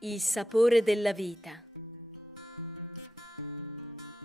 Il sapore della vita.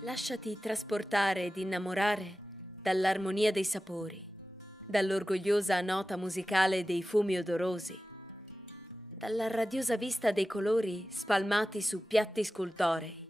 Lasciati trasportare ed innamorare dall'armonia dei sapori, dall'orgogliosa nota musicale dei fumi odorosi, dalla radiosa vista dei colori spalmati su piatti scultorei,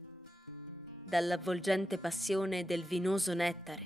dall'avvolgente passione del vinoso nettare,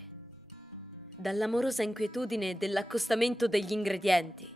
dall'amorosa inquietudine dell'accostamento degli ingredienti,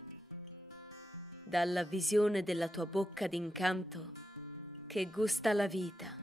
dalla visione della tua bocca d'incanto che gusta la vita.